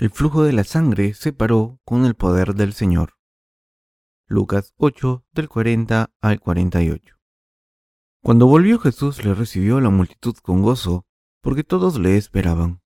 El flujo de la sangre se paró con el poder del Señor. Lucas 8 del 40 al 48. Cuando volvió Jesús le recibió la multitud con gozo, porque todos le esperaban.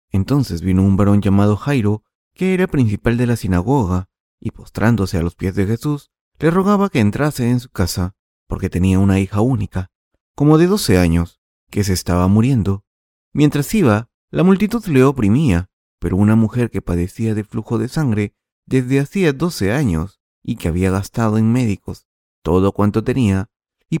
Entonces vino un varón llamado Jairo, que era principal de la sinagoga, y postrándose a los pies de Jesús, le rogaba que entrase en su casa, porque tenía una hija única, como de doce años, que se estaba muriendo. Mientras iba, la multitud le oprimía, pero una mujer que padecía de flujo de sangre desde hacía doce años y que había gastado en médicos todo cuanto tenía y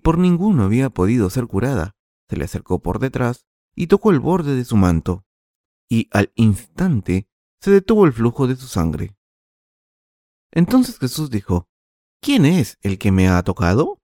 por ninguno había podido ser curada, se le acercó por detrás y tocó el borde de su manto, y al instante se detuvo el flujo de su sangre. Entonces Jesús dijo, ¿quién es el que me ha tocado?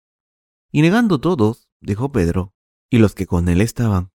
Y negando todos, dijo Pedro, y los que con él estaban,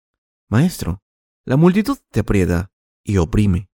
Maestro, la multitud te aprieta y oprime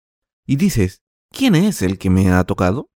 y dices, ¿quién es el que me ha tocado?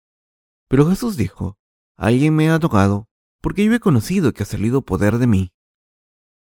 Pero Jesús dijo, alguien me ha tocado, porque yo he conocido que ha salido poder de mí.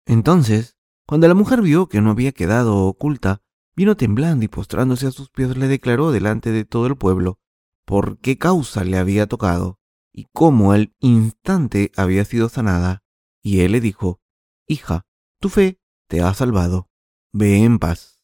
Entonces, cuando la mujer vio que no había quedado oculta, vino temblando y postrándose a sus pies le declaró delante de todo el pueblo por qué causa le había tocado y cómo al instante había sido sanada. Y él le dijo, Hija, tu fe te ha salvado. Ve en paz.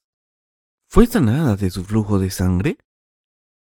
¿Fue sanada de su flujo de sangre?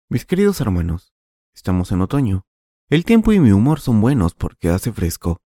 Mis queridos hermanos, estamos en otoño. El tiempo y mi humor son buenos porque hace fresco.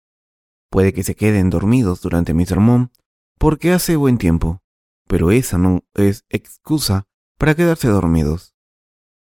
Puede que se queden dormidos durante mi sermón porque hace buen tiempo, pero esa no es excusa para quedarse dormidos.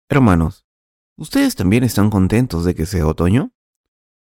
Hermanos, ¿ustedes también están contentos de que sea otoño?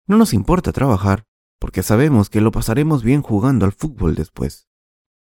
No nos importa trabajar porque sabemos que lo pasaremos bien jugando al fútbol después.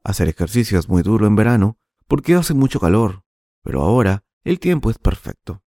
Hacer ejercicio es muy duro en verano porque hace mucho calor, pero ahora el tiempo es perfecto.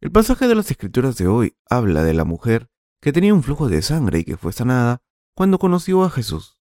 El pasaje de las escrituras de hoy habla de la mujer que tenía un flujo de sangre y que fue sanada cuando conoció a Jesús.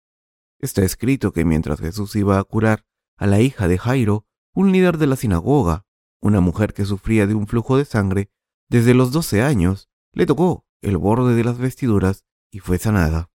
Está escrito que mientras Jesús iba a curar a la hija de Jairo, un líder de la sinagoga, una mujer que sufría de un flujo de sangre desde los doce años, le tocó el borde de las vestiduras y fue sanada.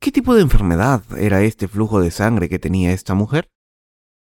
¿Qué tipo de enfermedad era este flujo de sangre que tenía esta mujer?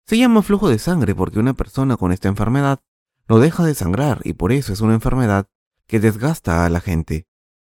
Se llama flujo de sangre porque una persona con esta enfermedad no deja de sangrar y por eso es una enfermedad que desgasta a la gente.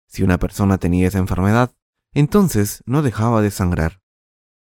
Si una persona tenía esa enfermedad, entonces no dejaba de sangrar.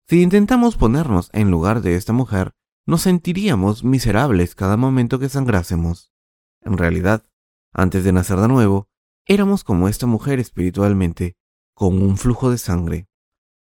Si intentamos ponernos en lugar de esta mujer, nos sentiríamos miserables cada momento que sangrásemos. En realidad, antes de nacer de nuevo, éramos como esta mujer espiritualmente, con un flujo de sangre.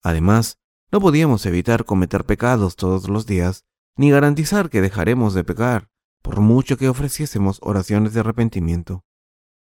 Además, no podíamos evitar cometer pecados todos los días ni garantizar que dejaremos de pecar, por mucho que ofreciésemos oraciones de arrepentimiento.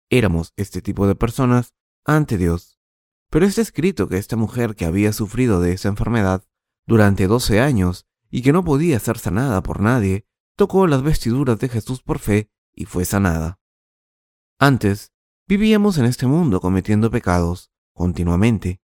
Éramos este tipo de personas ante Dios. Pero está escrito que esta mujer que había sufrido de esa enfermedad durante doce años y que no podía ser sanada por nadie, tocó las vestiduras de Jesús por fe y fue sanada. Antes, vivíamos en este mundo cometiendo pecados continuamente.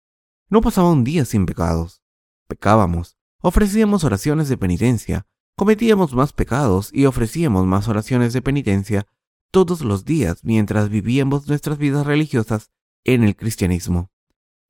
No pasaba un día sin pecados. Pecábamos, ofrecíamos oraciones de penitencia, cometíamos más pecados y ofrecíamos más oraciones de penitencia todos los días mientras vivíamos nuestras vidas religiosas en el cristianismo.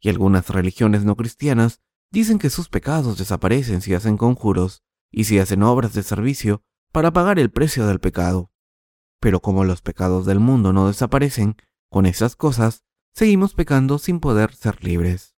Y algunas religiones no cristianas dicen que sus pecados desaparecen si hacen conjuros y si hacen obras de servicio para pagar el precio del pecado. Pero como los pecados del mundo no desaparecen, con esas cosas seguimos pecando sin poder ser libres.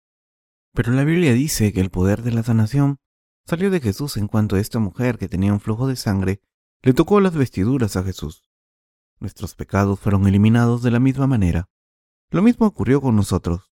Pero la Biblia dice que el poder de la sanación salió de Jesús en cuanto esta mujer que tenía un flujo de sangre le tocó las vestiduras a Jesús. Nuestros pecados fueron eliminados de la misma manera. Lo mismo ocurrió con nosotros.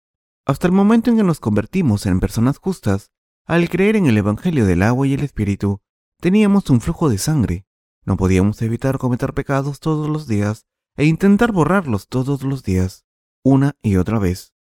Hasta el momento en que nos convertimos en personas justas, al creer en el Evangelio del agua y el Espíritu, teníamos un flujo de sangre. No podíamos evitar cometer pecados todos los días e intentar borrarlos todos los días, una y otra vez.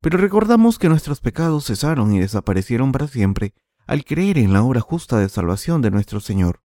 Pero recordamos que nuestros pecados cesaron y desaparecieron para siempre al creer en la obra justa de salvación de nuestro Señor.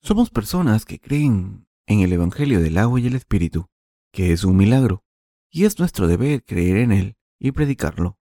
Somos personas que creen en el Evangelio del agua y el Espíritu, que es un milagro, y es nuestro deber creer en él y predicarlo.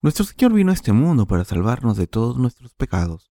Nuestro Señor vino a este mundo para salvarnos de todos nuestros pecados.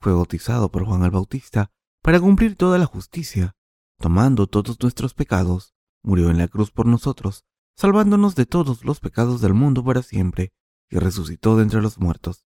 Fue bautizado por Juan el Bautista para cumplir toda la justicia, tomando todos nuestros pecados, murió en la cruz por nosotros, salvándonos de todos los pecados del mundo para siempre, y resucitó de entre los muertos.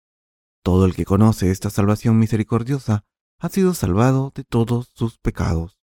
Todo el que conoce esta salvación misericordiosa ha sido salvado de todos sus pecados.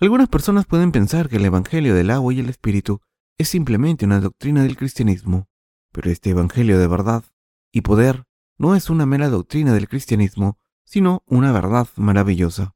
Algunas personas pueden pensar que el Evangelio del agua y el Espíritu es simplemente una doctrina del cristianismo, pero este Evangelio de verdad y poder no es una mera doctrina del cristianismo, sino una verdad maravillosa.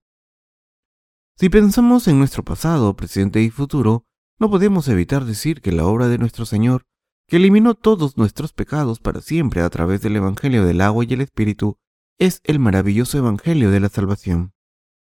Si pensamos en nuestro pasado, presente y futuro, no podemos evitar decir que la obra de nuestro Señor, que eliminó todos nuestros pecados para siempre a través del Evangelio del agua y el Espíritu, es el maravilloso Evangelio de la salvación.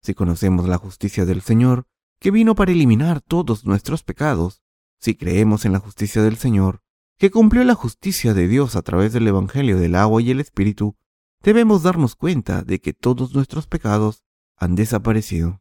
Si conocemos la justicia del Señor, que vino para eliminar todos nuestros pecados, si creemos en la justicia del Señor, que cumplió la justicia de Dios a través del Evangelio del agua y el Espíritu, debemos darnos cuenta de que todos nuestros pecados han desaparecido.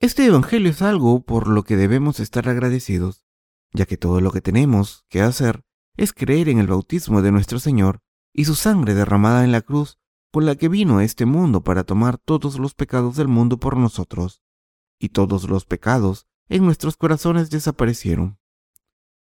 Este Evangelio es algo por lo que debemos estar agradecidos, ya que todo lo que tenemos que hacer es creer en el bautismo de nuestro Señor y su sangre derramada en la cruz con la que vino a este mundo para tomar todos los pecados del mundo por nosotros, y todos los pecados en nuestros corazones desaparecieron.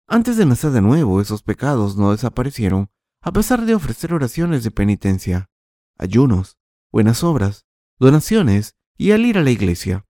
Antes de nacer de nuevo, esos pecados no desaparecieron, a pesar de ofrecer oraciones de penitencia, ayunos, buenas obras, donaciones y al ir a la iglesia.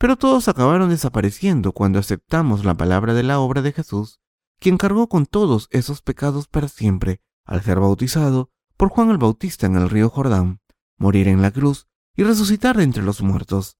Pero todos acabaron desapareciendo cuando aceptamos la palabra de la obra de Jesús, quien cargó con todos esos pecados para siempre al ser bautizado por Juan el Bautista en el río Jordán, morir en la cruz y resucitar de entre los muertos.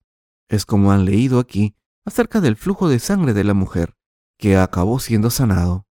Es como han leído aquí acerca del flujo de sangre de la mujer, que acabó siendo sanado.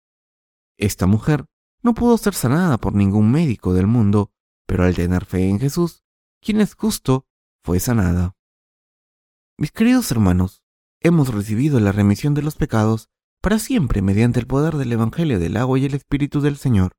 Esta mujer no pudo ser sanada por ningún médico del mundo, pero al tener fe en Jesús, quien es justo, fue sanada. Mis queridos hermanos, hemos recibido la remisión de los pecados para siempre mediante el poder del Evangelio del agua y el Espíritu del Señor.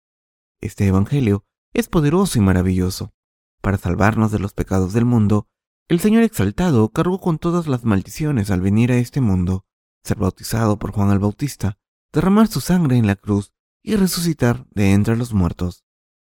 Este Evangelio es poderoso y maravilloso. Para salvarnos de los pecados del mundo, el Señor exaltado cargó con todas las maldiciones al venir a este mundo, ser bautizado por Juan el Bautista, derramar su sangre en la cruz y resucitar de entre los muertos.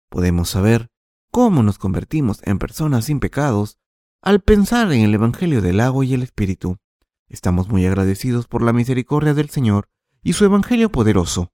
Podemos saber cómo nos convertimos en personas sin pecados al pensar en el Evangelio del agua y el Espíritu. Estamos muy agradecidos por la misericordia del Señor y su Evangelio poderoso.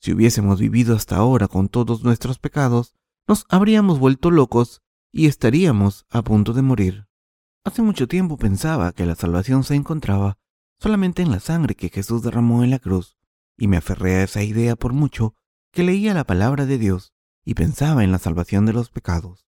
Si hubiésemos vivido hasta ahora con todos nuestros pecados, nos habríamos vuelto locos y estaríamos a punto de morir. Hace mucho tiempo pensaba que la salvación se encontraba solamente en la sangre que Jesús derramó en la cruz, y me aferré a esa idea por mucho que leía la palabra de Dios y pensaba en la salvación de los pecados.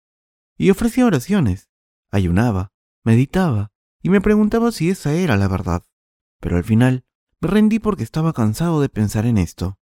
Y ofrecía oraciones, ayunaba, meditaba y me preguntaba si esa era la verdad. Pero al final me rendí porque estaba cansado de pensar en esto.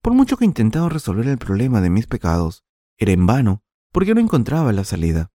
Por mucho que intentaba resolver el problema de mis pecados, era en vano, porque no encontraba la salida.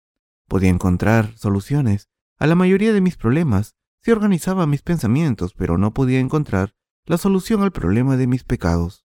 Podía encontrar soluciones a la mayoría de mis problemas si organizaba mis pensamientos, pero no podía encontrar la solución al problema de mis pecados.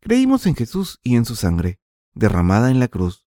Creímos en Jesús y en su sangre, derramada en la cruz.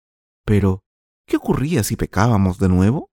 Pero, ¿Qué ocurría si pecábamos de nuevo?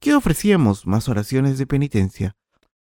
¿Qué ofrecíamos más oraciones de penitencia,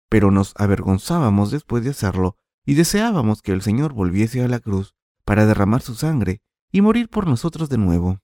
pero nos avergonzábamos después de hacerlo y deseábamos que el Señor volviese a la cruz para derramar su sangre y morir por nosotros de nuevo.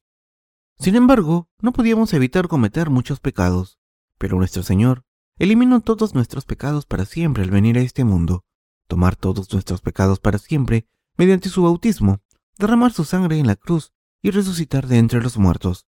Sin embargo, no podíamos evitar cometer muchos pecados, pero nuestro Señor eliminó todos nuestros pecados para siempre al venir a este mundo, tomar todos nuestros pecados para siempre mediante su bautismo, derramar su sangre en la cruz y resucitar de entre los muertos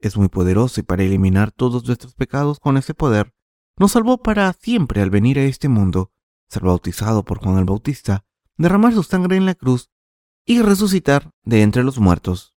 es muy poderoso y para eliminar todos nuestros pecados con ese poder, nos salvó para siempre al venir a este mundo, ser bautizado por Juan el Bautista, derramar su sangre en la cruz y resucitar de entre los muertos.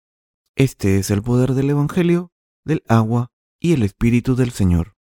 Este es el poder del Evangelio, del agua y el Espíritu del Señor.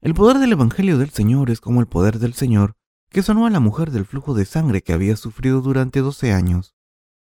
El poder del Evangelio del Señor es como el poder del Señor que sanó a la mujer del flujo de sangre que había sufrido durante doce años.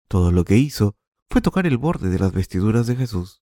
Todo lo que hizo fue tocar el borde de las vestiduras de Jesús.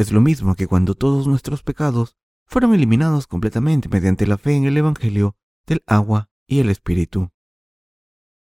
Es lo mismo que cuando todos nuestros pecados fueron eliminados completamente mediante la fe en el Evangelio del agua y el Espíritu.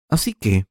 Así que,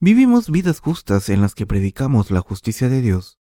vivimos vidas justas en las que predicamos la justicia de Dios.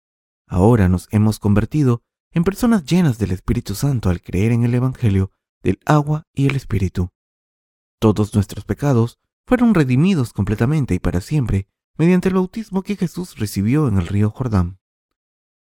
Ahora nos hemos convertido en personas llenas del Espíritu Santo al creer en el Evangelio del agua y el Espíritu. Todos nuestros pecados fueron redimidos completamente y para siempre mediante el bautismo que Jesús recibió en el río Jordán.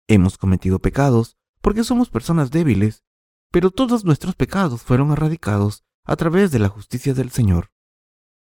Hemos cometido pecados porque somos personas débiles, pero todos nuestros pecados fueron erradicados a través de la justicia del Señor.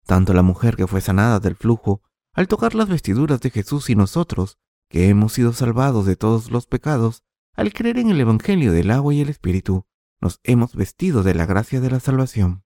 Tanto la mujer que fue sanada del flujo al tocar las vestiduras de Jesús y nosotros, que hemos sido salvados de todos los pecados, al creer en el Evangelio del agua y el Espíritu, nos hemos vestido de la gracia de la salvación.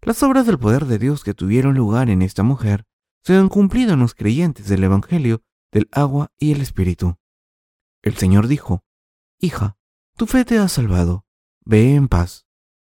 Las obras del poder de Dios que tuvieron lugar en esta mujer se han cumplido en los creyentes del Evangelio del agua y el Espíritu. El Señor dijo, Hija, tu fe te ha salvado, ve en paz.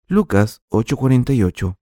Lucas 8:48.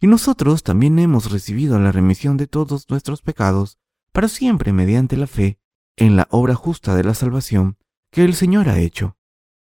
Y nosotros también hemos recibido la remisión de todos nuestros pecados para siempre mediante la fe en la obra justa de la salvación que el Señor ha hecho.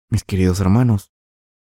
Mis queridos hermanos,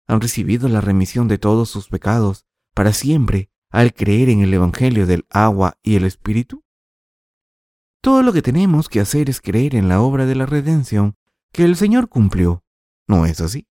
han recibido la remisión de todos sus pecados para siempre al creer en el Evangelio del agua y el Espíritu? Todo lo que tenemos que hacer es creer en la obra de la redención que el Señor cumplió. ¿No es así?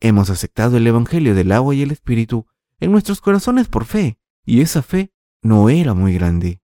Hemos aceptado el Evangelio del agua y el Espíritu en nuestros corazones por fe, y esa fe no era muy grande.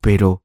Pero,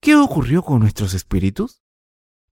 ¿qué ocurrió con nuestros espíritus?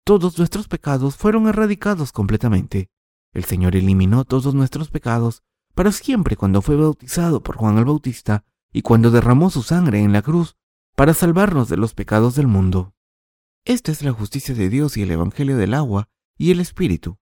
Todos nuestros pecados fueron erradicados completamente. El Señor eliminó todos nuestros pecados para siempre cuando fue bautizado por Juan el Bautista y cuando derramó su sangre en la cruz para salvarnos de los pecados del mundo. Esta es la justicia de Dios y el Evangelio del agua y el Espíritu.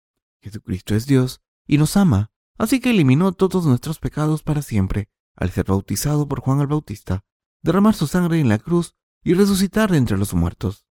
Jesucristo es Dios y nos ama, así que eliminó todos nuestros pecados para siempre al ser bautizado por Juan el Bautista, derramar su sangre en la cruz y resucitar de entre los muertos.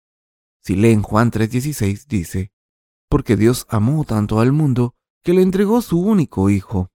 Si leen Juan 3:16 dice, porque Dios amó tanto al mundo que le entregó su único Hijo,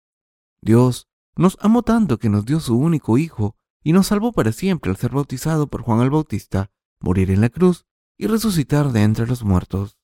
Dios nos amó tanto que nos dio su único Hijo y nos salvó para siempre al ser bautizado por Juan el Bautista, morir en la cruz y resucitar de entre los muertos.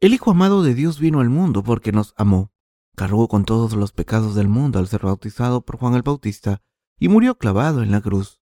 El Hijo amado de Dios vino al mundo porque nos amó, cargó con todos los pecados del mundo al ser bautizado por Juan el Bautista y murió clavado en la cruz.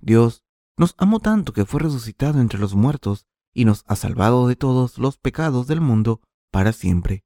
Dios nos amó tanto que fue resucitado entre los muertos y nos ha salvado de todos los pecados del mundo para siempre.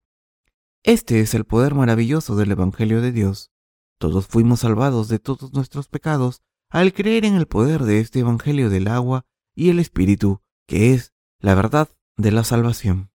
Este es el poder maravilloso del Evangelio de Dios. Todos fuimos salvados de todos nuestros pecados al creer en el poder de este Evangelio del agua y el Espíritu, que es la verdad de la salvación.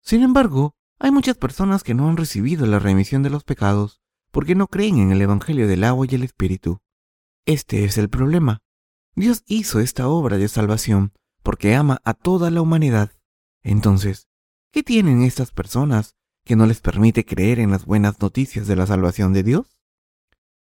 Sin embargo, hay muchas personas que no han recibido la remisión de los pecados porque no creen en el Evangelio del agua y el Espíritu. Este es el problema. Dios hizo esta obra de salvación porque ama a toda la humanidad. Entonces, ¿qué tienen estas personas que no les permite creer en las buenas noticias de la salvación de Dios?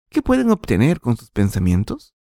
¿Qué pueden obtener con sus pensamientos?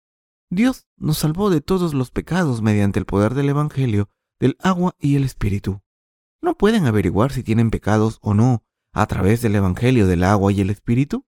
Dios nos salvó de todos los pecados mediante el poder del Evangelio, del agua y el Espíritu. ¿No pueden averiguar si tienen pecados o no a través del Evangelio del agua y el Espíritu?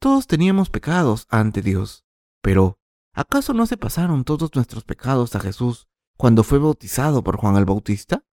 Todos teníamos pecados ante Dios, pero ¿acaso no se pasaron todos nuestros pecados a Jesús cuando fue bautizado por Juan el Bautista?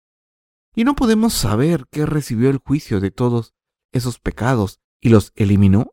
y no podemos saber que recibió el juicio de todos esos pecados y los eliminó?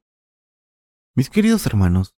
Mis queridos hermanos,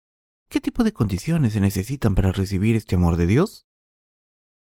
¿qué tipo de condiciones se necesitan para recibir este amor de Dios?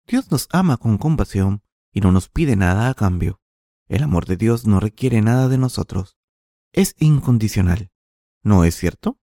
Dios nos ama con compasión y no nos pide nada a cambio. El amor de Dios no requiere nada de nosotros. Es incondicional. ¿No es cierto?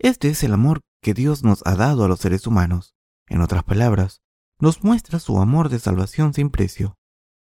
Este es el amor que Dios nos ha dado a los seres humanos. En otras palabras, nos muestra su amor de salvación sin precio.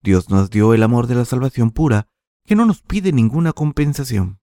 Dios nos dio el amor de la salvación pura, que no nos pide ninguna compensación.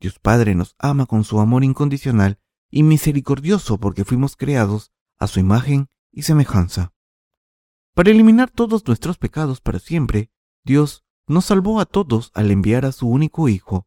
Dios Padre nos ama con su amor incondicional y misericordioso porque fuimos creados a su imagen y semejanza. Para eliminar todos nuestros pecados para siempre, Dios nos salvó a todos al enviar a su único Hijo,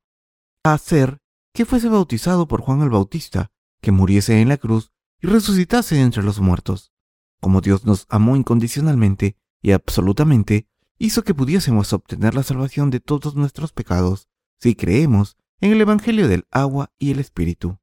a hacer que fuese bautizado por Juan el Bautista, que muriese en la cruz y resucitase entre los muertos. Como Dios nos amó incondicionalmente y absolutamente, hizo que pudiésemos obtener la salvación de todos nuestros pecados si creemos en el Evangelio del agua y el Espíritu.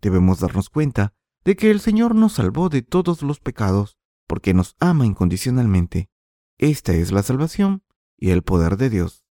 Debemos darnos cuenta de que el Señor nos salvó de todos los pecados porque nos ama incondicionalmente. Esta es la salvación y el poder de Dios.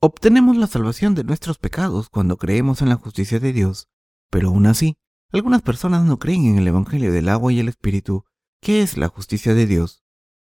Obtenemos la salvación de nuestros pecados cuando creemos en la justicia de Dios, pero aún así, algunas personas no creen en el Evangelio del agua y el Espíritu, que es la justicia de Dios.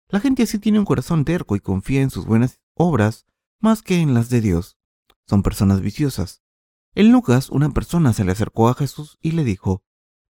La gente así tiene un corazón terco y confía en sus buenas obras más que en las de Dios. Son personas viciosas. En Lucas, una persona se le acercó a Jesús y le dijo,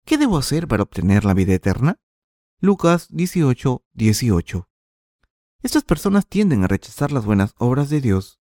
¿Qué debo hacer para obtener la vida eterna? Lucas 18, 18. Estas personas tienden a rechazar las buenas obras de Dios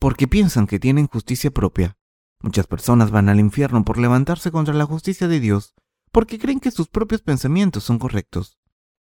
porque piensan que tienen justicia propia. Muchas personas van al infierno por levantarse contra la justicia de Dios porque creen que sus propios pensamientos son correctos.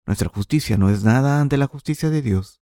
Nuestra justicia no es nada ante la justicia de Dios.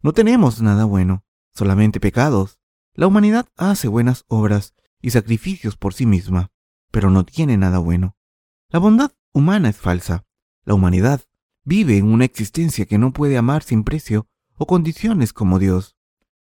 No tenemos nada bueno, solamente pecados, La humanidad hace buenas obras y sacrificios por sí misma, pero no tiene nada bueno. La bondad humana es falsa. La humanidad vive en una existencia que no puede amar sin precio o condiciones como Dios.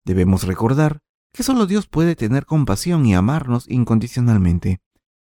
Debemos recordar que solo Dios puede tener compasión y amarnos incondicionalmente.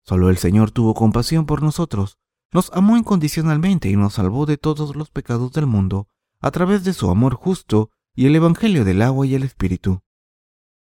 Solo el Señor tuvo compasión por nosotros, nos amó incondicionalmente y nos salvó de todos los pecados del mundo a través de su amor justo y el Evangelio del agua y el Espíritu.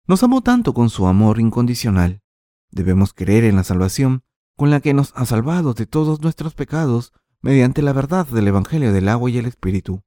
Nos amó tanto con su amor incondicional. Debemos creer en la salvación con la que nos ha salvado de todos nuestros pecados mediante la verdad del Evangelio del agua y el Espíritu.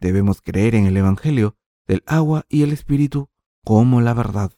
Debemos creer en el Evangelio del agua y el Espíritu como la verdad.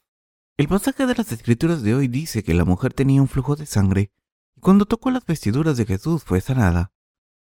El pasaje de las Escrituras de hoy dice que la mujer tenía un flujo de sangre y cuando tocó las vestiduras de Jesús fue sanada.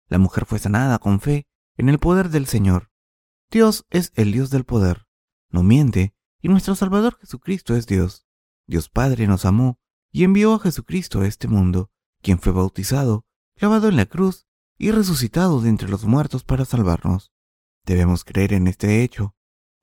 La mujer fue sanada con fe en el poder del Señor. Dios es el Dios del poder, no miente, y nuestro Salvador Jesucristo es Dios. Dios Padre nos amó y envió a Jesucristo a este mundo, quien fue bautizado, clavado en la cruz y resucitado de entre los muertos para salvarnos. Debemos creer en este hecho.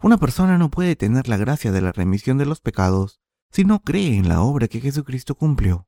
Una persona no puede tener la gracia de la remisión de los pecados si no cree en la obra que Jesucristo cumplió.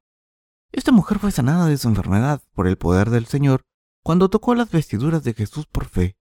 Esta mujer fue sanada de su enfermedad por el poder del Señor cuando tocó las vestiduras de Jesús por fe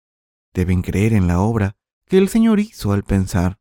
deben creer en la obra que el Señor hizo al pensar,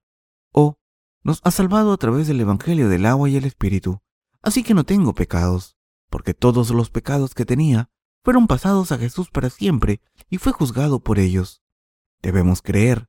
oh, nos ha salvado a través del Evangelio del agua y el Espíritu, así que no tengo pecados, porque todos los pecados que tenía fueron pasados a Jesús para siempre y fue juzgado por ellos. Debemos creer.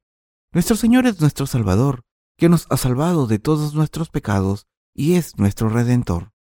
Nuestro Señor es nuestro Salvador, que nos ha salvado de todos nuestros pecados y es nuestro Redentor.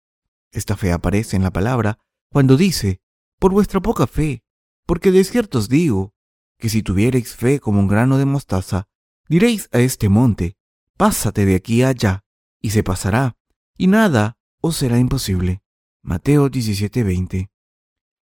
Esta fe aparece en la palabra cuando dice, por vuestra poca fe, porque de cierto os digo, que si tuvierais fe como un grano de mostaza, diréis a este monte, pásate de aquí allá, y se pasará, y nada os será imposible. Mateo 17:20.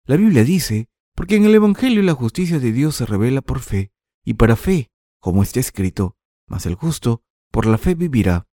La Biblia dice, porque en el Evangelio la justicia de Dios se revela por fe, y para fe, como está escrito, mas el justo por la fe vivirá.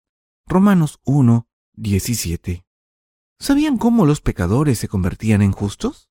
Romanos 1, 17. ¿Sabían cómo los pecadores se convertían en justos?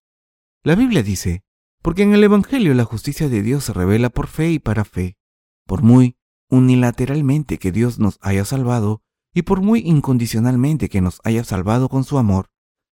La Biblia dice, porque en el Evangelio la justicia de Dios se revela por fe y para fe, por muy unilateralmente que Dios nos haya salvado y por muy incondicionalmente que nos haya salvado con su amor.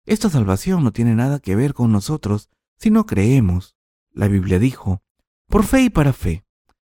Esta salvación no tiene nada que ver con nosotros si no creemos. La Biblia dijo, por fe y para fe.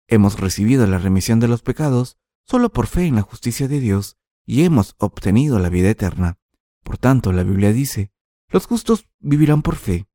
Hemos recibido la remisión de los pecados solo por fe en la justicia de Dios y hemos obtenido la vida eterna. Por tanto, la Biblia dice, los justos vivirán por fe.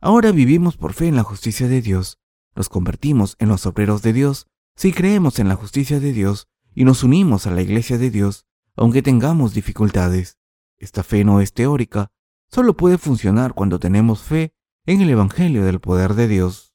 Ahora vivimos por fe en la justicia de Dios, nos convertimos en los obreros de Dios si creemos en la justicia de Dios y nos unimos a la iglesia de Dios, aunque tengamos dificultades. Esta fe no es teórica, solo puede funcionar cuando tenemos fe en el Evangelio del poder de Dios.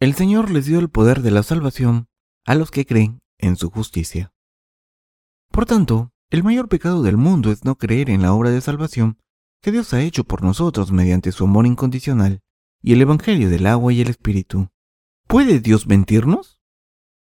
El Señor les dio el poder de la salvación a los que creen en su justicia. Por tanto, el mayor pecado del mundo es no creer en la obra de salvación que Dios ha hecho por nosotros mediante su amor incondicional y el Evangelio del agua y el Espíritu. ¿Puede Dios mentirnos?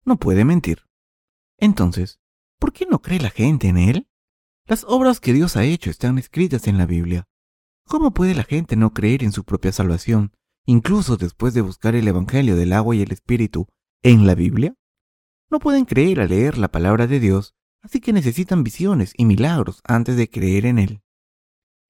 No puede mentir. Entonces, ¿por qué no cree la gente en Él? Las obras que Dios ha hecho están escritas en la Biblia. ¿Cómo puede la gente no creer en su propia salvación, incluso después de buscar el Evangelio del agua y el Espíritu en la Biblia? No pueden creer al leer la palabra de Dios, así que necesitan visiones y milagros antes de creer en Él.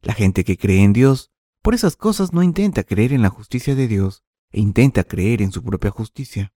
La gente que cree en Dios por esas cosas no intenta creer en la justicia de Dios e intenta creer en su propia justicia.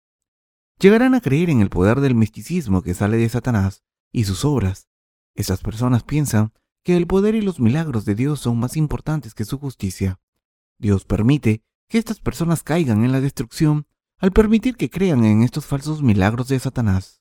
Llegarán a creer en el poder del misticismo que sale de Satanás y sus obras. Esas personas piensan que el poder y los milagros de Dios son más importantes que su justicia. Dios permite que estas personas caigan en la destrucción al permitir que crean en estos falsos milagros de Satanás.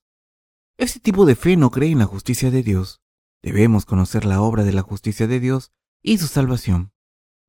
Ese tipo de fe no cree en la justicia de Dios. Debemos conocer la obra de la justicia de Dios y su salvación.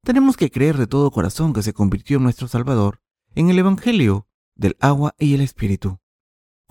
Tenemos que creer de todo corazón que se convirtió en nuestro Salvador en el Evangelio del agua y el Espíritu.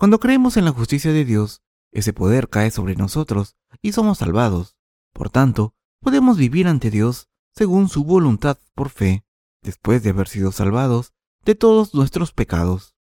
Cuando creemos en la justicia de Dios, ese poder cae sobre nosotros y somos salvados. Por tanto, podemos vivir ante Dios según su voluntad por fe, después de haber sido salvados de todos nuestros pecados.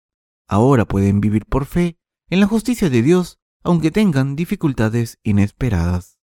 Ahora pueden vivir por fe en la justicia de Dios, aunque tengan dificultades inesperadas.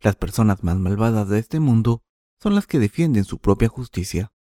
Las personas más malvadas de este mundo son las que defienden su propia justicia.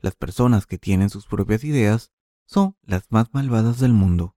Las personas que tienen sus propias ideas son las más malvadas del mundo.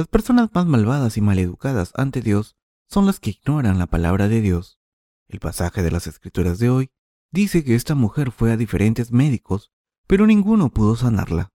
Las personas más malvadas y maleducadas ante Dios son las que ignoran la palabra de Dios. El pasaje de las Escrituras de hoy dice que esta mujer fue a diferentes médicos, pero ninguno pudo sanarla.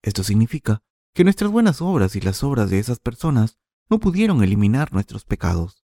Esto significa que nuestras buenas obras y las obras de esas personas no pudieron eliminar nuestros pecados.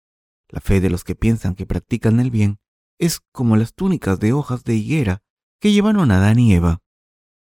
La fe de los que piensan que practican el bien es como las túnicas de hojas de higuera que llevaron a Adán y Eva.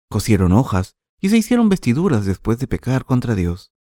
Cosieron hojas y se hicieron vestiduras después de pecar contra Dios.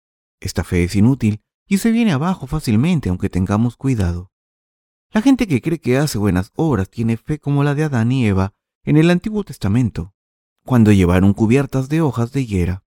Esta fe es inútil y se viene abajo fácilmente aunque tengamos cuidado. La gente que cree que hace buenas obras tiene fe como la de Adán y Eva en el Antiguo Testamento, cuando llevaron cubiertas de hojas de higuera.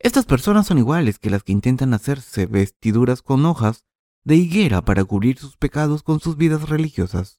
Estas personas son iguales que las que intentan hacerse vestiduras con hojas de higuera para cubrir sus pecados con sus vidas religiosas.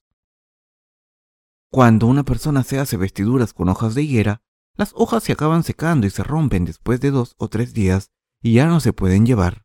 Cuando una persona se hace vestiduras con hojas de higuera, las hojas se acaban secando y se rompen después de dos o tres días y ya no se pueden llevar.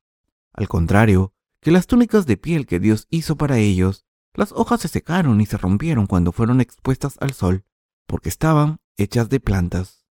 Al contrario, que las túnicas de piel que Dios hizo para ellos las hojas se secaron y se rompieron cuando fueron expuestas al sol, porque estaban hechas de plantas.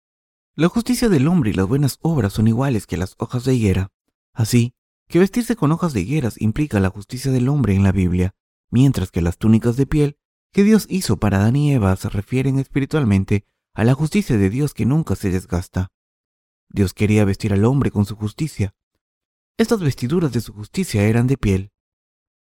La justicia del hombre y las buenas obras son iguales que las hojas de higuera. Así que vestirse con hojas de higueras implica la justicia del hombre en la Biblia, mientras que las túnicas de piel que Dios hizo para Adán y Eva se refieren espiritualmente a la justicia de Dios que nunca se desgasta. Dios quería vestir al hombre con su justicia. Estas vestiduras de su justicia eran de piel,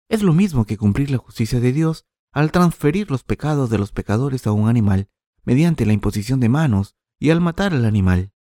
es lo mismo que cumplir la justicia de Dios al transferir los pecados de los pecadores a un animal mediante la imposición de manos y al matar al animal.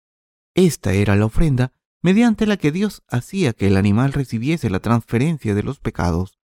Esta era la ofrenda mediante la que Dios hacía que el animal recibiese la transferencia de los pecados,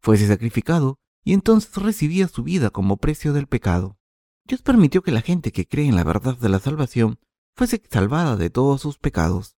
fuese sacrificado y entonces recibía su vida como precio del pecado. Dios permitió que la gente que cree en la verdad de la salvación fuese salvada de todos sus pecados.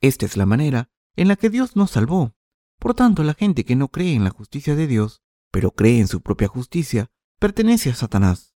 Esta es la manera en la que Dios nos salvó por tanto, la gente que no cree en la justicia de Dios, pero cree en su propia justicia, pertenece a Satanás.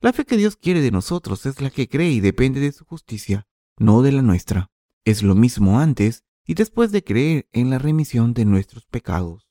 La fe que Dios quiere de nosotros es la que cree y depende de su justicia, no de la nuestra. Es lo mismo antes y después de creer en la remisión de nuestros pecados.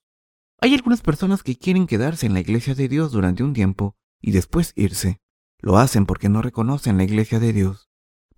Hay algunas personas que quieren quedarse en la iglesia de Dios durante un tiempo y después irse. Lo hacen porque no reconocen la iglesia de Dios.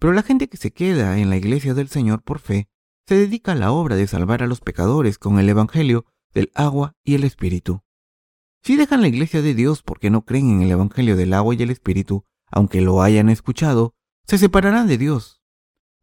Pero la gente que se queda en la iglesia del Señor por fe se dedica a la obra de salvar a los pecadores con el Evangelio del agua y el Espíritu. Si dejan la iglesia de Dios porque no creen en el Evangelio del agua y el Espíritu, aunque lo hayan escuchado, se separarán de Dios.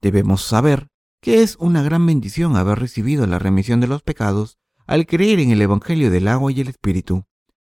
Debemos saber que es una gran bendición haber recibido la remisión de los pecados al creer en el Evangelio del agua y el Espíritu.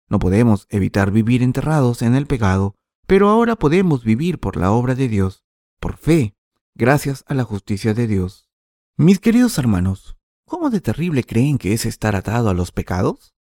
No podemos evitar vivir enterrados en el pecado, pero ahora podemos vivir por la obra de Dios, por fe, gracias a la justicia de Dios. Mis queridos hermanos, ¿cómo de terrible creen que es estar atado a los pecados?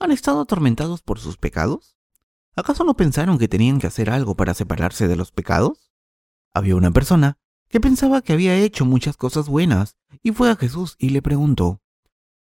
¿Han estado atormentados por sus pecados? ¿Acaso no pensaron que tenían que hacer algo para separarse de los pecados? Había una persona que pensaba que había hecho muchas cosas buenas y fue a Jesús y le preguntó,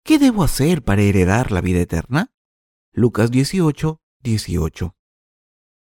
¿qué debo hacer para heredar la vida eterna? Lucas 18, 18.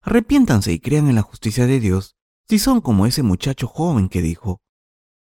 Arrepiéntanse y crean en la justicia de Dios si son como ese muchacho joven que dijo,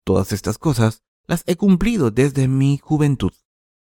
todas estas cosas las he cumplido desde mi juventud.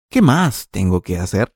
¿Qué más tengo que hacer?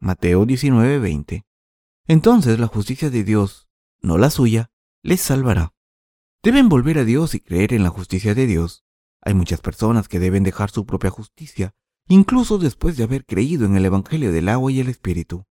Mateo 19:20. Entonces la justicia de Dios, no la suya, les salvará. Deben volver a Dios y creer en la justicia de Dios. Hay muchas personas que deben dejar su propia justicia, incluso después de haber creído en el Evangelio del agua y el Espíritu.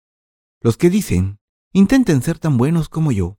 Los que dicen, intenten ser tan buenos como yo.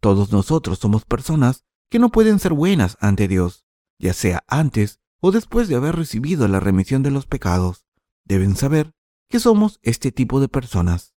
Todos nosotros somos personas que no pueden ser buenas ante Dios, ya sea antes o después de haber recibido la remisión de los pecados, deben saber que somos este tipo de personas.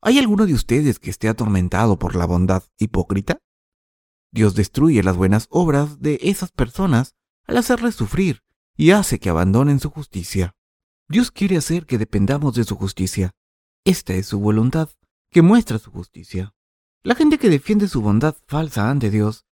¿Hay alguno de ustedes que esté atormentado por la bondad hipócrita? Dios destruye las buenas obras de esas personas al hacerles sufrir y hace que abandonen su justicia. Dios quiere hacer que dependamos de su justicia. Esta es su voluntad, que muestra su justicia. La gente que defiende su bondad falsa ante Dios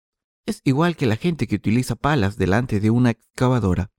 es igual que la gente que utiliza palas delante de una excavadora.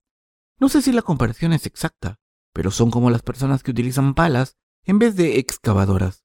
No sé si la comparación es exacta, pero son como las personas que utilizan palas en vez de excavadoras.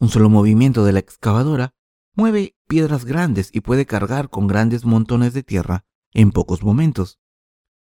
Un solo movimiento de la excavadora mueve piedras grandes y puede cargar con grandes montones de tierra en pocos momentos.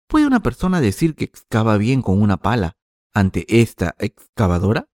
¿Puede una persona decir que excava bien con una pala ante esta excavadora?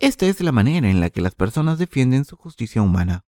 Esta es la manera en la que las personas defienden su justicia humana.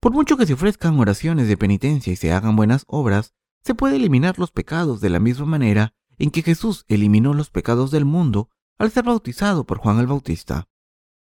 Por mucho que se ofrezcan oraciones de penitencia y se hagan buenas obras, se puede eliminar los pecados de la misma manera en que Jesús eliminó los pecados del mundo al ser bautizado por Juan el Bautista.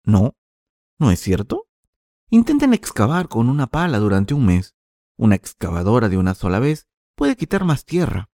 No, ¿no es cierto? Intenten excavar con una pala durante un mes. Una excavadora de una sola vez puede quitar más tierra.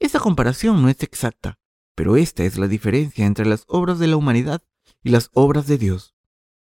Esa comparación no es exacta, pero esta es la diferencia entre las obras de la humanidad y las obras de Dios.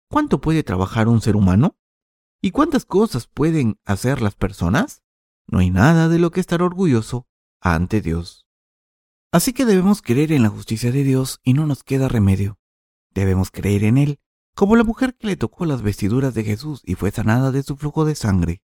¿Cuánto puede trabajar un ser humano? ¿Y cuántas cosas pueden hacer las personas? No hay nada de lo que estar orgulloso ante Dios. Así que debemos creer en la justicia de Dios y no nos queda remedio. Debemos creer en Él, como la mujer que le tocó las vestiduras de Jesús y fue sanada de su flujo de sangre.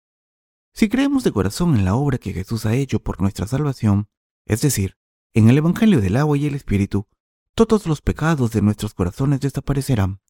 Si creemos de corazón en la obra que Jesús ha hecho por nuestra salvación, es decir, en el Evangelio del agua y el Espíritu, todos los pecados de nuestros corazones desaparecerán.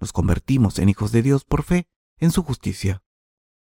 Nos convertimos en hijos de Dios por fe en su justicia.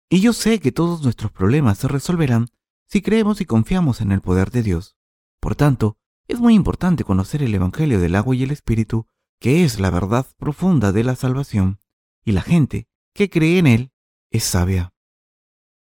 Y yo sé que todos nuestros problemas se resolverán si creemos y confiamos en el poder de Dios. Por tanto, es muy importante conocer el Evangelio del agua y el Espíritu, que es la verdad profunda de la salvación, y la gente que cree en él es sabia.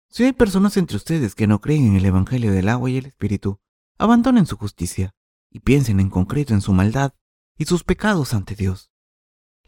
Si hay personas entre ustedes que no creen en el Evangelio del agua y el Espíritu, abandonen su justicia y piensen en concreto en su maldad y sus pecados ante Dios.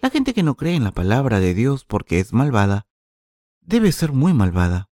La gente que no cree en la palabra de Dios porque es malvada, debe ser muy malvada.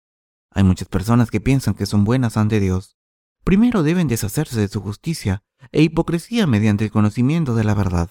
Hay muchas personas que piensan que son buenas ante Dios. Primero deben deshacerse de su justicia e hipocresía mediante el conocimiento de la verdad.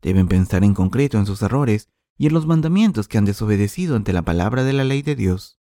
Deben pensar en concreto en sus errores y en los mandamientos que han desobedecido ante la palabra de la ley de Dios.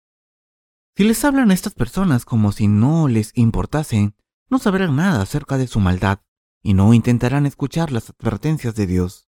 Si les hablan a estas personas como si no les importasen, no sabrán nada acerca de su maldad y no intentarán escuchar las advertencias de Dios.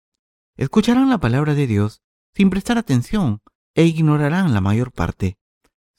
Escucharán la palabra de Dios sin prestar atención e ignorarán la mayor parte.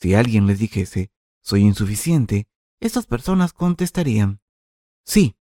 Si alguien les dijese, soy insuficiente, estas personas contestarían, sí,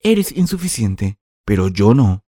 eres insuficiente, pero yo no.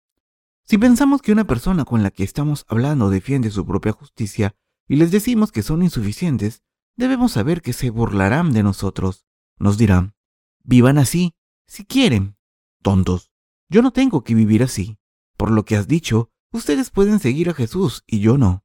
Si pensamos que una persona con la que estamos hablando defiende su propia justicia y les decimos que son insuficientes, debemos saber que se burlarán de nosotros. Nos dirán, vivan así, si quieren. Tontos, yo no tengo que vivir así. Por lo que has dicho, ustedes pueden seguir a Jesús y yo no.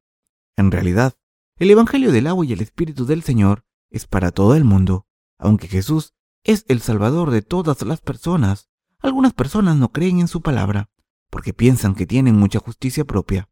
En realidad, el Evangelio del agua y el Espíritu del Señor es para todo el mundo. Aunque Jesús es el Salvador de todas las personas, algunas personas no creen en su palabra, porque piensan que tienen mucha justicia propia.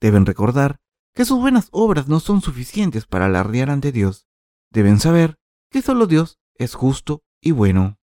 Deben recordar que sus buenas obras no son suficientes para alardear ante Dios. Deben saber que solo Dios es justo y bueno.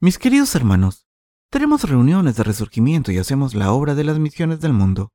Mis queridos hermanos, tenemos reuniones de resurgimiento y hacemos la obra de las misiones del mundo.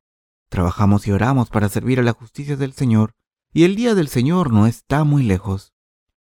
Trabajamos y oramos para servir a la justicia del Señor, y el día del Señor no está muy lejos.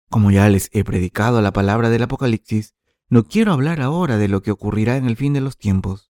Como ya les he predicado la palabra del Apocalipsis, no quiero hablar ahora de lo que ocurrirá en el fin de los tiempos.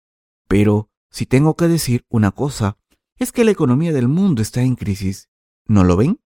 Pero, si tengo que decir una cosa, es que la economía del mundo está en crisis. ¿No lo ven?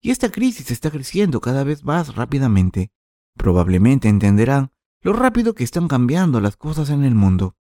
Y esta crisis está creciendo cada vez más rápidamente. Probablemente entenderán lo rápido que están cambiando las cosas en el mundo.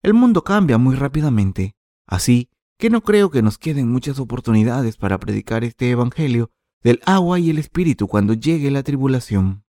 El mundo cambia muy rápidamente, así que no creo que nos queden muchas oportunidades para predicar este Evangelio del agua y el Espíritu cuando llegue la tribulación.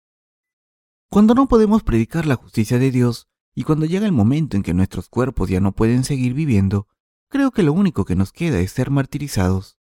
Cuando no podemos predicar la justicia de Dios y cuando llega el momento en que nuestros cuerpos ya no pueden seguir viviendo, creo que lo único que nos queda es ser martirizados.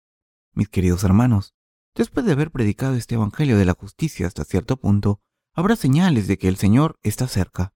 Mis queridos hermanos, después de haber predicado este Evangelio de la justicia hasta cierto punto, habrá señales de que el Señor está cerca.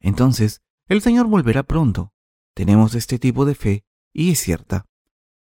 Entonces, el Señor volverá pronto. Tenemos este tipo de fe y es cierta.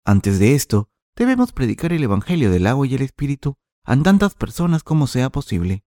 Antes de esto, debemos predicar el Evangelio del agua y el Espíritu a tantas personas como sea posible.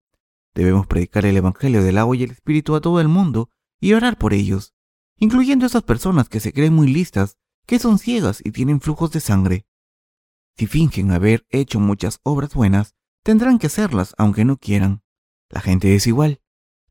Debemos predicar el Evangelio del agua y el Espíritu a todo el mundo y orar por ellos, incluyendo esas personas que se creen muy listas que son ciegas y tienen flujos de sangre. Si fingen haber hecho muchas obras buenas, tendrán que hacerlas aunque no quieran. La gente es igual.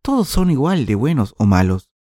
Todos son igual de buenos o malos.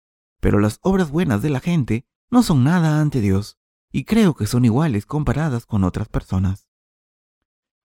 Pero las obras buenas de la gente no son nada ante Dios, y creo que son iguales comparadas con otras personas.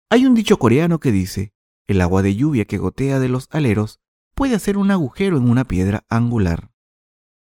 Hay un dicho coreano que dice, el agua de lluvia que gotea de los aleros puede hacer un agujero en una piedra angular.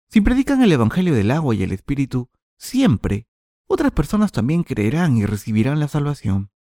Si predican el Evangelio del agua y el Espíritu, siempre otras personas también creerán y recibirán la salvación.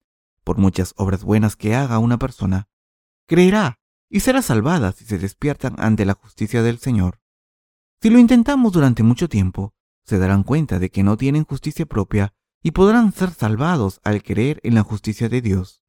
Por muchas obras buenas que haga una persona, creerá y será salvada si se despiertan ante la justicia del Señor. Si lo intentamos durante mucho tiempo, se darán cuenta de que no tienen justicia propia y podrán ser salvados al creer en la justicia de Dios.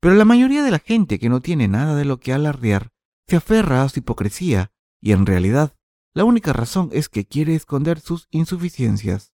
Pero la mayoría de la gente que no tiene nada de lo que alardear se aferra a su hipocresía y en realidad la única razón es que quiere esconder sus insuficiencias.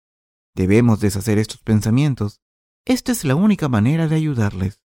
Debemos deshacer estos pensamientos. Esta es la única manera de ayudarles.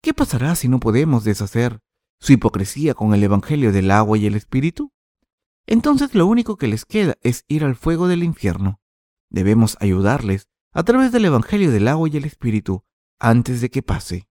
¿Qué pasará si no podemos deshacer su hipocresía con el Evangelio del agua y el Espíritu? Entonces lo único que les queda es ir al fuego del infierno. Debemos ayudarles a través del Evangelio del agua y el Espíritu antes de que pase.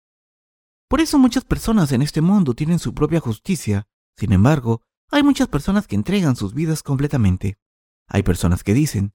Por eso muchas personas en este mundo tienen su propia justicia. Sin embargo, hay muchas personas que entregan sus vidas completamente. Hay personas que dicen,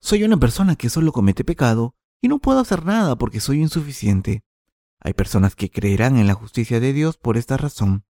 soy una persona que solo comete pecado y no puedo hacer nada porque soy insuficiente. Hay personas que creerán en la justicia de Dios por esta razón.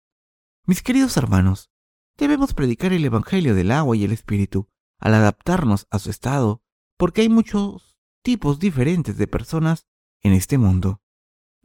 Mis queridos hermanos, debemos predicar el Evangelio del agua y el Espíritu al adaptarnos a su estado, porque hay muchos tipos diferentes de personas en este mundo.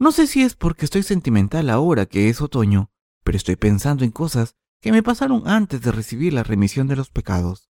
No sé si es porque estoy sentimental ahora que es otoño, pero estoy pensando en cosas que me pasaron antes de recibir la remisión de los pecados.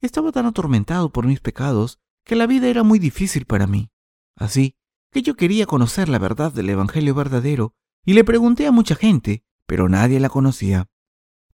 Estaba tan atormentado por mis pecados que la vida era muy difícil para mí. Así que yo quería conocer la verdad del Evangelio verdadero y le pregunté a mucha gente, pero nadie la conocía.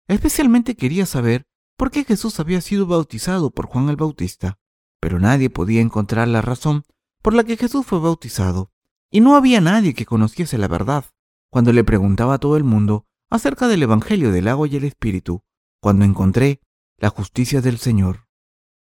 Especialmente quería saber por qué Jesús había sido bautizado por Juan el Bautista, pero nadie podía encontrar la razón por la que Jesús fue bautizado, y no había nadie que conociese la verdad. Cuando le preguntaba a todo el mundo, acerca del Evangelio del agua y el Espíritu, cuando encontré la justicia del Señor.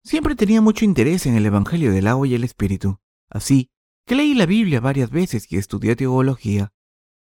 Siempre tenía mucho interés en el Evangelio del agua y el Espíritu, así que leí la Biblia varias veces y estudié teología.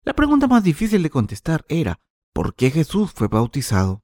La pregunta más difícil de contestar era, ¿por qué Jesús fue bautizado?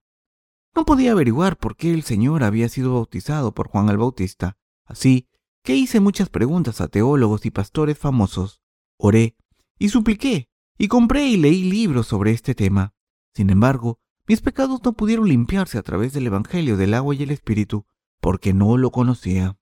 No podía averiguar por qué el Señor había sido bautizado por Juan el Bautista, así que hice muchas preguntas a teólogos y pastores famosos. Oré y supliqué y compré y leí libros sobre este tema. Sin embargo, mis pecados no pudieron limpiarse a través del Evangelio del agua y el Espíritu, porque no lo conocía.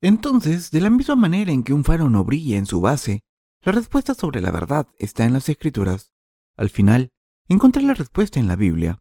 Entonces, de la misma manera en que un faro no brilla en su base, la respuesta sobre la verdad está en las Escrituras. Al final, encontré la respuesta en la Biblia.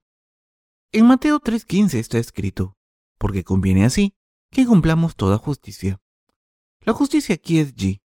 En Mateo 3:15 está escrito, porque conviene así que cumplamos toda justicia. La justicia aquí es Ji,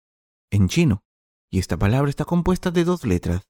en chino, y esta palabra está compuesta de dos letras,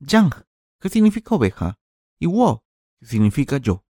Yang, que significa oveja, y Wo, que significa yo.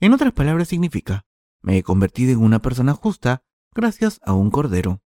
En otras palabras significa, me he convertido en una persona justa gracias a un cordero.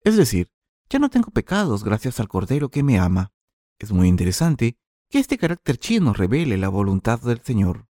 Es decir, ya no tengo pecados gracias al cordero que me ama. Es muy interesante que este carácter chino revele la voluntad del Señor.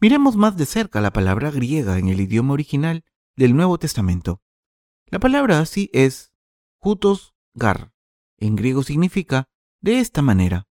Miremos más de cerca la palabra griega en el idioma original del Nuevo Testamento. La palabra así es hutos gar, en griego significa de esta manera,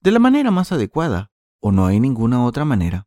de la manera más adecuada, o no hay ninguna otra manera.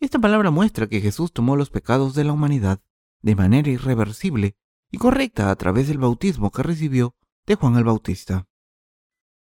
Esta palabra muestra que Jesús tomó los pecados de la humanidad de manera irreversible y correcta a través del bautismo que recibió de Juan el Bautista.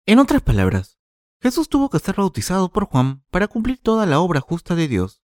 En otras palabras, Jesús tuvo que ser bautizado por Juan para cumplir toda la obra justa de Dios.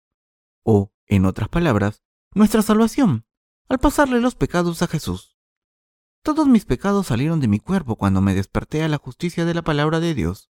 O, en otras palabras, nuestra salvación, al pasarle los pecados a Jesús. Todos mis pecados salieron de mi cuerpo cuando me desperté a la justicia de la palabra de Dios.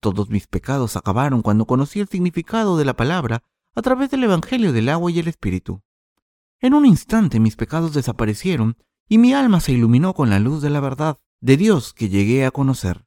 Todos mis pecados acabaron cuando conocí el significado de la palabra a través del Evangelio del agua y el Espíritu. En un instante mis pecados desaparecieron y mi alma se iluminó con la luz de la verdad de Dios que llegué a conocer.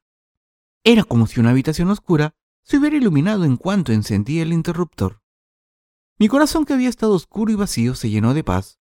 Era como si una habitación oscura se hubiera iluminado en cuanto encendí el interruptor. Mi corazón que había estado oscuro y vacío se llenó de paz.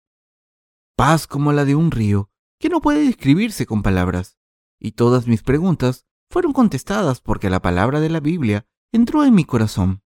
Paz como la de un río que no puede describirse con palabras, y todas mis preguntas fueron contestadas porque la palabra de la Biblia entró en mi corazón.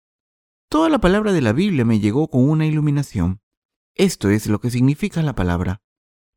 Toda la palabra de la Biblia me llegó con una iluminación. Esto es lo que significa la palabra.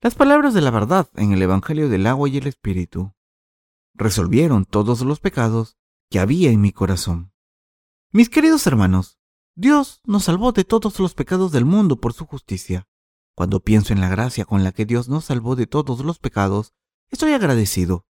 Las palabras de la verdad en el Evangelio del agua y el Espíritu. Resolvieron todos los pecados que había en mi corazón. Mis queridos hermanos, Dios nos salvó de todos los pecados del mundo por su justicia. Cuando pienso en la gracia con la que Dios nos salvó de todos los pecados, estoy agradecido.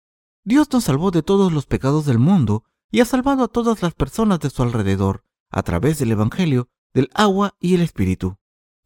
Dios nos salvó de todos los pecados del mundo y ha salvado a todas las personas de su alrededor a través del Evangelio, del agua y el Espíritu.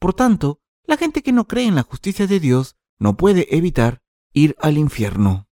Por tanto, la gente que no cree en la justicia de Dios no puede evitar ir al infierno.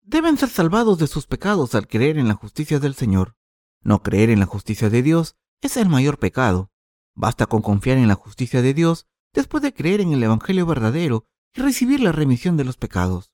Deben ser salvados de sus pecados al creer en la justicia del Señor. No creer en la justicia de Dios es el mayor pecado. Basta con confiar en la justicia de Dios después de creer en el Evangelio verdadero y recibir la remisión de los pecados.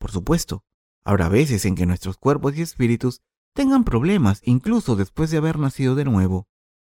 Por supuesto, habrá veces en que nuestros cuerpos y espíritus tengan problemas incluso después de haber nacido de nuevo.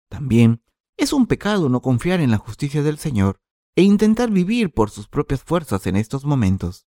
También es un pecado no confiar en la justicia del Señor e intentar vivir por sus propias fuerzas en estos momentos.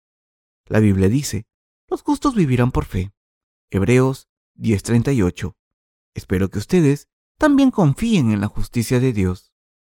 La Biblia dice, los justos vivirán por fe. Hebreos 10:38. Espero que ustedes también confíen en la justicia de Dios.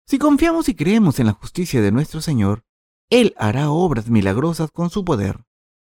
Si confiamos y creemos en la justicia de nuestro Señor, Él hará obras milagrosas con su poder.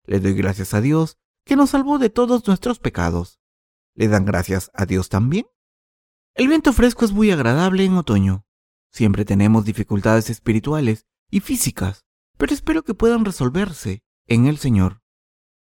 Le doy gracias a Dios que nos salvó de todos nuestros pecados. ¿Le dan gracias a Dios también? El viento fresco es muy agradable en otoño. Siempre tenemos dificultades espirituales y físicas, pero espero que puedan resolverse en el Señor.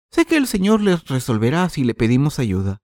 Sé que el Señor les resolverá si le pedimos ayuda,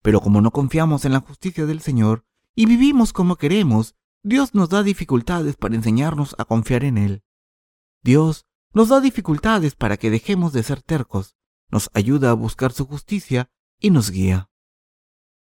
pero como no confiamos en la justicia del Señor y vivimos como queremos, Dios nos da dificultades para enseñarnos a confiar en Él. Dios nos da dificultades para que dejemos de ser tercos, nos ayuda a buscar su justicia y nos guía.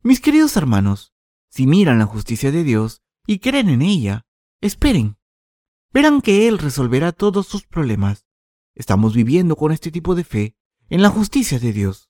Mis queridos hermanos, si miran la justicia de Dios y creen en ella, esperen. Verán que Él resolverá todos sus problemas. Estamos viviendo con este tipo de fe en la justicia de Dios.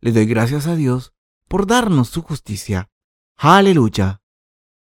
Le doy gracias a Dios por darnos su justicia. Aleluya.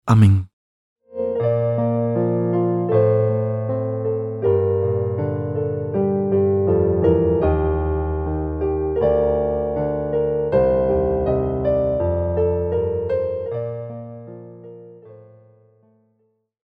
Amén.